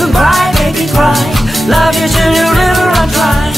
goodbye, make me cry. Love you till your river run dry.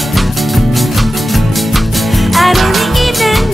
And in the evening,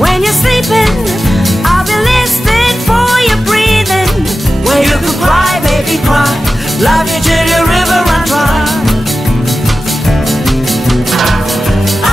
when you're sleeping, I'll be listening for your breathing. When you could cry, baby, cry. Love you till your river run dry.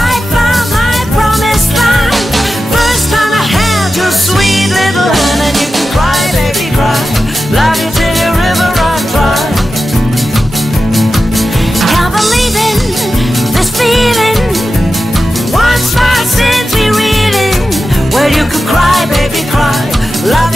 I found my promised land. First time I had your sweet.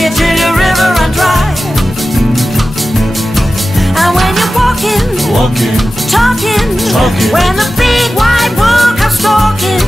You till your river run dry. And when you're walking, Walking, talking, Talking. when the big white bull comes stalking,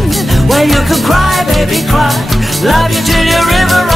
well you can cry, baby, cry. Love you till your river run dry.